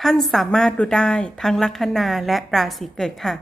ท่านสามารถดูได้ทั้งลัคนาและราศีเกิดค่ะ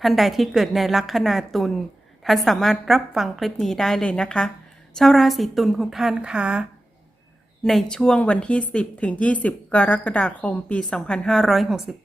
ท่านใดที่เกิดในลัคนาตุลท่านสามารถรับฟังคลิปนี้ได้เลยนะคะ ชาวราศีตุลทุกท่านคะในช่วงวันที่ 10 ถึง 20 กรกฎาคม ปี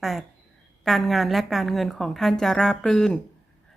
2568 การงานและการเงินของท่านจะราบรื่น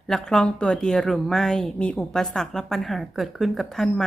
และคล่องตัวดีหรือไม่ มีอุปสรรคและปัญหาเกิดขึ้นกับท่านไหม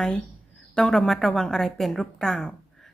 ต้องระมัดระวังอะไรเป็นรือเปล่า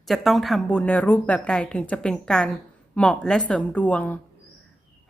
จะต้องทำบุญในรูปแบบใดถึงจะเป็นการ เหมาะและเสริมดวง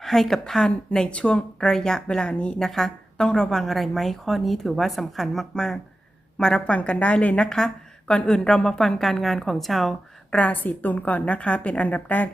ให้กับท่านในช่วงระยะเวลานี้นะคะ ต้องระวังอะไรไหมข้อนี้ถือว่าสำคัญมากๆ มารับฟังกันได้เลยนะคะ ก่อนอื่นเรามาฟังการงานของชาวราศีตุลก่อนนะคะ เป็นอันดับแรก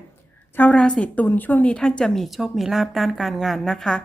ชาวราศีตุลช่วงนี้ท่านจะมีโชคมีลาบด้านการงานนะคะ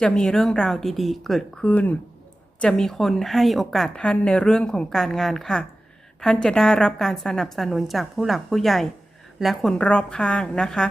จะมีเรื่องราวดีๆ เกิดขึ้น จะมีคนให้โอกาสท่านในเรื่องของการงานค่ะ ท่านจะได้รับการสนับสนุนจากผู้หลักผู้ใหญ่ และคนรอบข้างนะคะ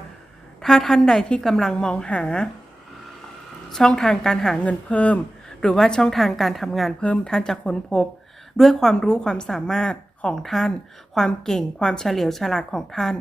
ถ้าท่านใดที่กำลังมองหา ช่องทางการหาเงินเพิ่ม หรือว่าช่องทางการทำงานเพิ่มท่านจะค้นพบ ด้วยความรู้ความสามารถของท่าน ความเก่งความเฉลียวฉลาดของท่าน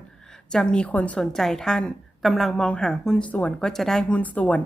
จะมีคนสนใจท่านกำลังมองหาหุ้นส่วนก็จะได้หุ้นส่วน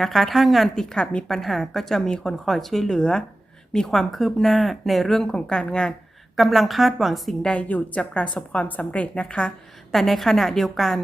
นะคะ ถ้างานติดขัดมีปัญหาก็จะมีคนคอยช่วยเหลือ มีความคืบหน้าในเรื่องของการงาน กำลังคาดหวังสิ่งใดอยู่จะประสบความสำเร็จนะคะ แต่ในขณะเดียวกัน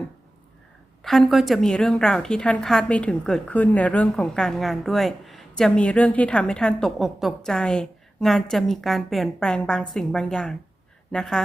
ท่านก็จะมีเรื่องราวที่ท่านคาดไม่ถึงเกิดขึ้นในเรื่องของการงานด้วย จะมีเรื่องที่ทำให้ท่านตกอกตกใจ งานจะมีการเปลี่ยนแปลงบางสิ่งบางอย่างนะคะ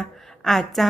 อาจจะ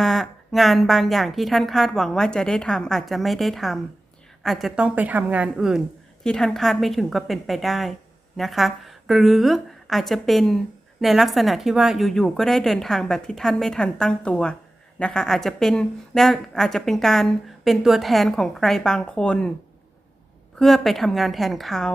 งานบางอย่างที่ท่านคาดหวังว่าจะได้ทำอาจจะไม่ได้ทำอาจจะต้องไปทำงานอื่น ที่ท่านคาดไม่ถึงก็เป็นไปได้นะคะ หรืออาจจะเป็น ในลักษณะที่ว่าอยู่ๆก็ได้เดินทางแบบที่ท่านไม่ทันตั้งตัวนะคะอาจจะเป็นอาจจะเป็นการเป็นตัวแทนของใครบางคน เพื่อไปทำงานแทนเขา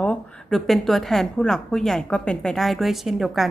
หรือเป็นตัวแทนผู้หลักผู้ใหญ่ก็เป็นไปได้ด้วยเช่นเดียวกัน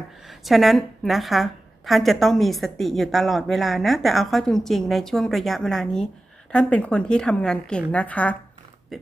ฉะนั้นนะคะ ท่านจะต้องมีสติอยู่ตลอดเวลานะ แต่เอาเข้าจริง ๆ ในช่วงระยะเวลานี้ ท่านเป็นคนที่ทำงานเก่งนะคะ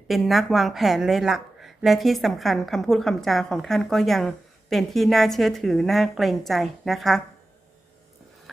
เป็นนักวางแผนเลยละ และที่สำคัญคำพูดคำจาของท่านก็ยัง เป็นที่น่าเชื่อถือน่าเกรงใจนะคะ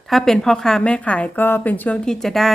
ถ้าเป็นพ่อค้าแม่ขายก็เป็นช่วงที่จะได้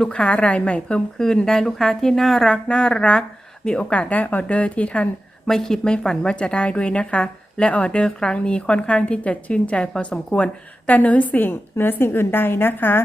ลูกค้ารายใหม่เพิ่มขึ้น ได้ลูกค้าที่น่ารักน่ารัก มีโอกาสได้ออเดอร์ที่ท่านไม่คิดไม่ฝันว่าจะได้ด้วยนะคะ และออเดอร์ครั้งนี้ค่อนข้างที่จะชื่นใจพอสมควร แต่เนื้อสิ่งเนื้อสิ่งอื่นใดนะคะ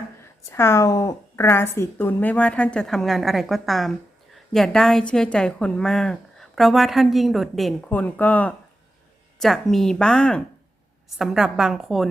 ชาวราศีตุลไม่ว่าท่านจะทำงานอะไรก็ตาม อย่าได้เชื่อใจคนมาก เพราะว่าท่านยิ่งโดดเด่นคนก็ จะมีบ้างสำหรับบางคน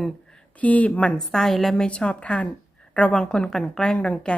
ที่หมั่นไส้และไม่ชอบท่าน ระวังคนกลั่นแกล้งรังแก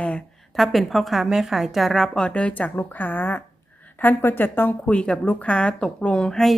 ถ้าเป็นพ่อค้าแม่ขายจะรับออเดอร์จากลูกค้า ท่านก็จะต้องคุยกับลูกค้าตกลงให้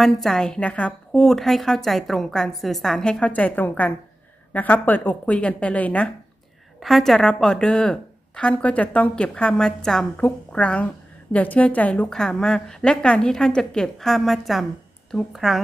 มั่นใจนะคะ พูดให้เข้าใจตรงกันสื่อสารให้เข้าใจตรงกันนะคะเปิดอกคุยกันไปเลยนะ ถ้าจะรับออเดอร์ ท่านก็จะต้องเก็บค่ามัดจำทุกครั้ง อย่าเชื่อใจลูกค้ามาก และการที่ท่านจะเก็บค่ามัดจำ ทุกครั้ง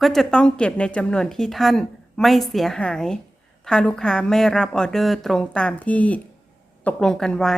ก็จะต้องเก็บในจำนวนที่ท่านไม่เสียหาย ถ้าลูกค้าไม่รับออเดอร์ตรงตามที่ตกลงกันไว้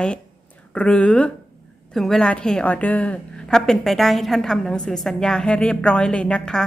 หรือถึงเวลาเทออเดอร์ ถ้าเป็นไปได้ให้ท่านทำหนังสือสัญญาให้เรียบร้อยเลยนะคะ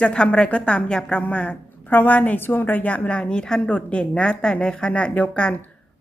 จะทำอะไรก็ตามอย่าประมาท เพราะว่าในช่วงระยะเวลานี้ท่านโดดเด่นนะ แต่ในขณะเดียวกัน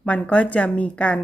มันก็จะมีการ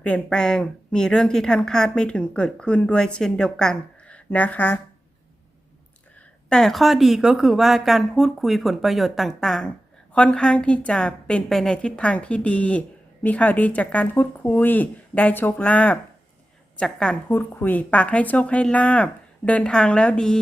เปลี่ยนแปลง มีเรื่องที่ท่านคาดไม่ถึงเกิดขึ้นด้วยเช่นเดียวกันนะคะ แต่ข้อดีก็คือว่าการพูดคุยผลประโยชน์ต่างๆ ค่อนข้างที่จะเป็นไปในทิศทางที่ดี มีข่าวดีจากการพูดคุย ได้โชคลาภจากการพูดคุย ปากให้โชคให้ลาบ เดินทางแล้วดี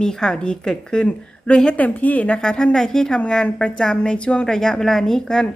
มีข่าวดีเกิดขึ้นลุยให้เต็มที่นะคะ ท่านใดที่ทำงานประจำในช่วงระยะเวลานี้กัน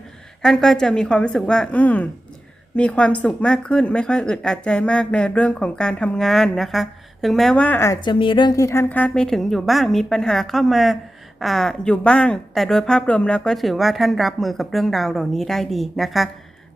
ท่านก็จะมีความรู้สึกว่า อืมมีความสุขมากขึ้น ไม่ค่อยอึดอัดใจมากในเรื่องของการทำงานนะคะ ถึงแม้ว่าอาจจะมีเรื่องที่ท่านคาดไม่ถึงอยู่บ้าง มีปัญหาเข้ามาออยู่บ้าง แต่โดยภาพรวมแล้วก็ถือว่าท่านรับมือกับเรื่องราวเหล่านี้ได้ดีนะคะ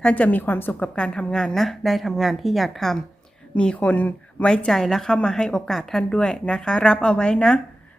ท่านจะมีความสุขกับการทำงานนะ ได้ทำงานที่อยากทำ มีคนไว้ใจและเข้ามาให้โอกาสท่านด้วยนะคะ รับเอาไว้นะ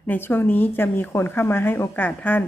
ในช่วงนี้จะมีคนเข้ามาให้โอกาสท่าน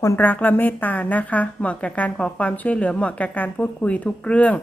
คนรักและเมตตานะคะ เหมาะแก่การขอความช่วยเหลือ เหมาะแก่การพูดคุยทุกเรื่อง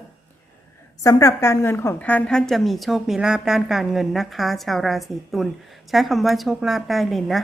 สำหรับการเงินของท่านท่านจะมีโชคมีลาบด้านการเงินนะคะ ชาวราศีตุลใช้คำว่าโชคลาภได้เลยนะ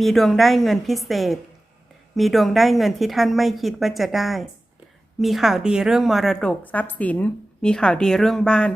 มีดวงได้เงินพิเศษ มีดวงได้เงินที่ท่านไม่คิดว่าจะได้ มีข่าวดีเรื่องมรดกทรัพย์สิน มีข่าวดีเรื่องบ้าน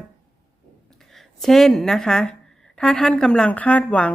เช่นนะคะ ถ้าท่านกำลังคาดหวัง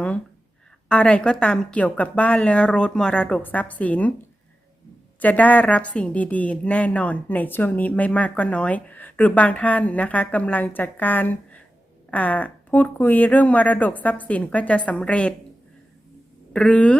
อะไรก็ตามเกี่ยวกับบ้านและรถมรดกทรัพย์สิน จะได้รับสิ่งดีๆ แน่นอนในช่วงนี้ไม่มากก็น้อย หรือบางท่านนะคะกำลังจัดการพูดคุยเรื่องมรดกทรัพย์สินก็จะสำเร็จ หรือ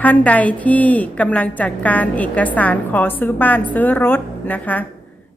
ท่านใดที่กำลังจัดการเอกสารขอซื้อบ้านซื้อรถนะคะ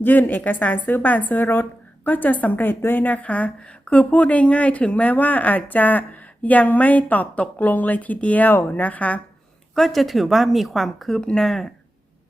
ยื่นเอกสารซื้อบ้านซื้อรถก็จะสำเร็จด้วยนะคะ คือพูดได้ง่ายถึงแม้ว่าอาจจะยังไม่ตอบตกลงเลยทีเดียวนะคะ ก็จะถือว่ามีความคืบหน้า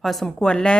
พอสมควรและ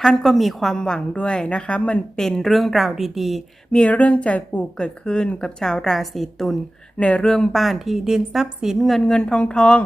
ท่านก็มีความหวังด้วยนะคะ มันเป็นเรื่องราวดีๆ มีเรื่องใจปูเกิดขึ้นกับชาวราศีตุลในเรื่องบ้านที่ดินทรัพย์สินเงินเงินทองทอง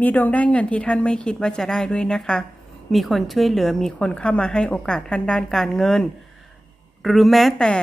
มีดวงได้เงินที่ท่านไม่คิดว่าจะได้ด้วยนะคะ มีคนช่วยเหลือมีคนเข้ามาให้โอกาสท่านด้านการเงิน หรือแม้แต่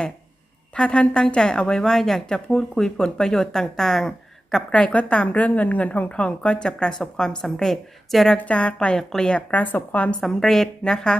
ถ้าท่านตั้งใจเอาไว้ว่าอยากจะพูดคุยผลประโยชน์ต่างๆ กับใครก็ตามเรื่องเงินเงินทองทองก็จะประสบความสำเร็จ เจรจาไกลเกลี่ยประสบความสำเร็จนะคะ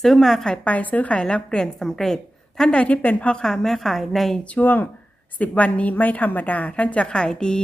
ซื้อมาขายไปซื้อขายแลกเปลี่ยนสำเร็จ ท่านใดที่เป็นพ่อค้าแม่ขายในช่วง 10 วันนี้ไม่ธรรมดาท่านจะขายดี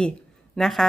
นะคะ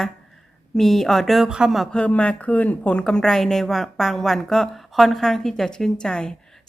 มีออเดอร์เข้ามาเพิ่มมากขึ้น ผลกำไรในบางวันก็ค่อนข้างที่จะชื่นใจ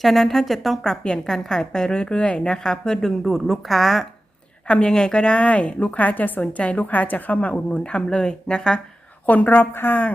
ฉะนั้นท่านจะต้องปรับเปลี่ยนการขายไปเรื่อยๆนะคะ เพื่อดึงดูดลูกค้า ทำยังไงก็ได้ ลูกค้าจะสนใจลูกค้าจะเข้ามาอุดหนุนทำเลยนะคะ คนรอบข้าง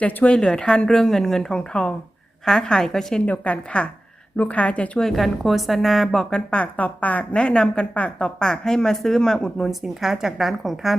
จะช่วยเหลือท่านเรื่องเงินเงินทองทอง ค้าขายก็เช่นเดียวกันค่ะ ลูกค้าจะช่วยกันโฆษณาบอกกันปากต่อปาก แนะนำกันปากต่อปากให้มาซื้อมาอุดหนุนสินค้าจากร้านของท่าน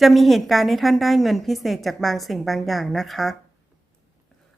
จะมีเหตุการณ์ให้ท่านได้เงินพิเศษจากบางสิ่งบางอย่างนะคะ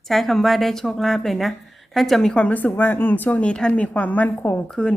ใช้คำว่าได้โชคลาภเลยนะท่านจะมีความรู้สึกว่าอืมช่วงนี้ท่านมีความมั่นคงขึ้น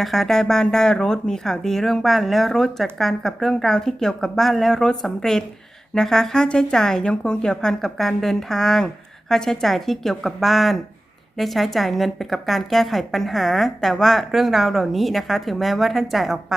นะคะ ได้บ้านได้รถมีข่าวดีเรื่องบ้านและรถจัดการกับเรื่องราวที่เกี่ยวกับบ้านและรถสำเร็จนะคะ ค่าใช้จ่ายยังคงเกี่ยวพันกับการเดินทาง ค่าใช้จ่ายที่เกี่ยวกับบ้าน ได้ใช้จ่ายเงินไปกับการแก้ไขปัญหา แต่ว่าเรื่องราวเหล่านี้นะคะ ถึงแม้ว่าท่านจ่ายออกไป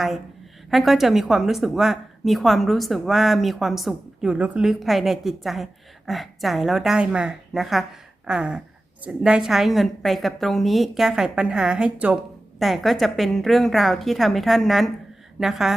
ท่านก็จะมีความรู้สึกว่ามีความรู้สึกว่ามีความสุขอยู่ลึกๆภายในจิตใจอะจ่ายแล้วได้มานะคะอ่าได้ใช้เงินไปกับตรงนี้แก้ไขปัญหาให้จบ แต่ก็จะเป็นเรื่องราวที่ทำให้ท่านนั้นนะคะ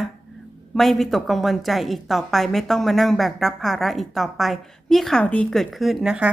ไม่วิตกกังวลใจอีกต่อไป ไม่ต้องมานั่งแบกรับภาระอีกต่อไป มีข่าวดีเกิดขึ้นนะคะ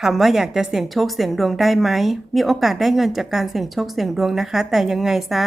ถามว่าอยากจะเสี่ยงโชคเสี่ยงดวงได้ไหม มีโอกาสได้เงินจากการเสี่ยงโชคเสี่ยงดวงนะคะ แต่ยังไงซะ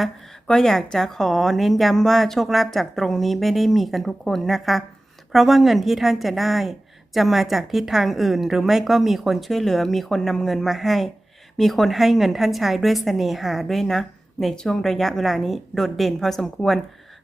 ก็อยากจะขอเน้นย้ำว่าโชคลาภจากตรงนี้ไม่ได้มีกันทุกคนนะคะ เพราะว่าเงินที่ท่านจะได้ จะมาจากทิศทางอื่น หรือไม่ก็มีคนช่วยเหลือมีคนนำเงินมาให้ มีคนให้เงินท่านใช้ด้วยเสน่หาด้วยนะ ในช่วงระยะเวลานี้โดดเด่นพอสมควร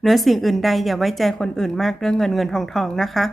เนื้อสิ่งอื่นใดอย่าไว้ใจคนอื่นมากเรื่องเงินเงินทองทองนะคะ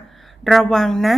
ระวังนะ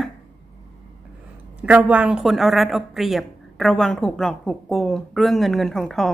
ระวังคนเอารัดเอาเปรียบ ระวังถูกหลอกถูกโกง เรื่องเงินเงินทองทอง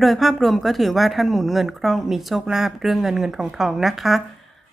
โดยภาพรวมก็ถือว่าท่านหมุนเงินคล่องมีโชคลาภเรื่องเงินเงินทองทองนะคะ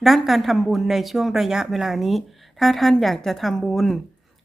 ด้านการทำบุญในช่วงระยะเวลานี้ ถ้าท่านอยากจะทำบุญ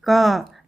ก็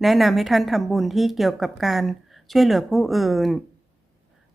แนะนำให้ท่านทำบุญที่เกี่ยวกับการ ช่วยเหลือผู้อื่น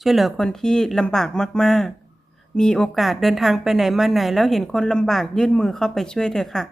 ช่วยเหลือคนที่ลำบากมาก ๆ มีโอกาสเดินทางไปไหนมาไหน แล้วเห็นคนลำบากยื่นมือเข้าไปช่วยเธอค่ะ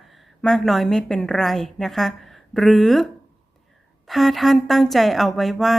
มากน้อยไม่เป็นไรนะคะ หรือถ้าท่านตั้งใจเอาไว้ว่า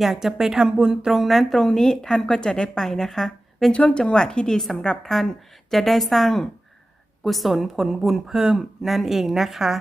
อยากจะไปทำบุญตรงนั้นตรงนี้ท่านก็จะได้ไปนะคะ เป็นช่วงจังหวะที่ดีสำหรับท่านจะได้สร้างกุศลผลบุญเพิ่มนั่นเองนะคะ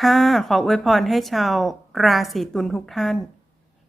ค่ะ ขออวยพรให้ชาว ราศีตุลทุกท่าน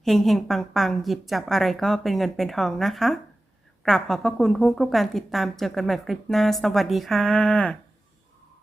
เฮงเฮงปังปังหยิบจับอะไรก็เป็นเงินเป็นทองนะคะกราบขอบพระคุณทุกทุกการติดตามเจอกันใหม่คลิปหน้า สวัสดีค่ะ